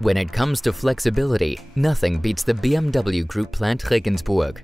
When it comes to flexibility, nothing beats the BMW Group plant Regensburg.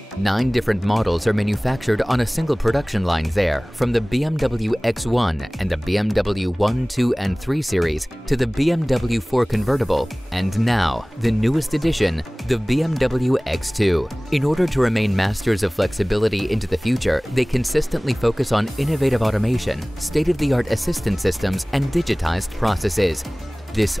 Nine different models are manufactured on a single production line there, from the BMW X1 and the BMW 1, 2 and 3 series to the BMW 4 convertible, and now, the newest addition, the BMW X2. In order to remain masters of flexibility into the future, they consistently focus on innovative automation, state-of-the-art assistance systems, and digitized processes. This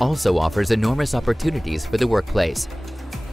also offers enormous opportunities for the workplace.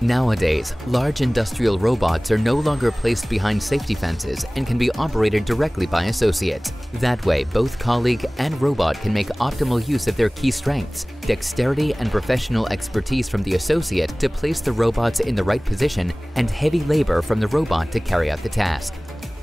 Nowadays, large industrial robots are no longer placed behind safety fences and can be operated directly by associates. That way, both colleague and robot can make optimal use of their key strengths, dexterity and professional expertise from the associate to place the robots in the right position, and heavy labor from the robot to carry out the task.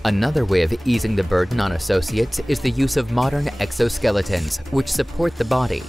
Another way of easing the burden on associates is the use of modern exoskeletons, which support the body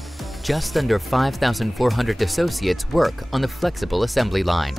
just under 5,400 associates work on the flexible assembly line.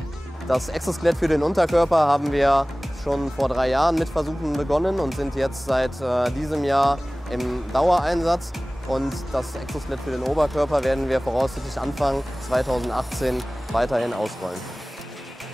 Das Exoskelett für den Unterkörper haben wir schon vor drei Jahren mit Versuchen begonnen und sind jetzt seit äh, diesem Jahr im Dauereinsatz. Und das Exoskelett für den Oberkörper werden wir voraussichtlich Anfang 2018 weiterhin ausrollen.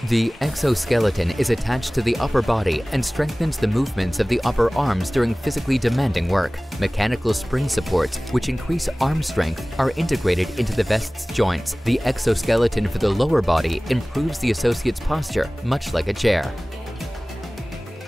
The exoskeleton is attached to the upper body and strengthens the movements of the upper arms during physically demanding work. Mechanical spring supports, which increase arm strength, are integrated into the vest's joints. The exoskeleton for the lower body improves the associate's posture, much like a chair.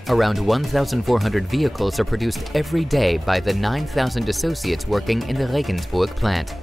Around 1,400 vehicles are produced every day by the 9,000 associates working in the Regensburg plant.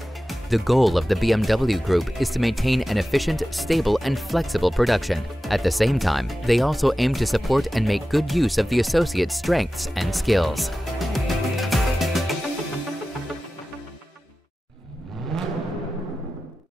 The goal of the BMW Group is to maintain an efficient, stable and flexible production. At the same time, they also aim to support and make good use of the associates' strengths and skills.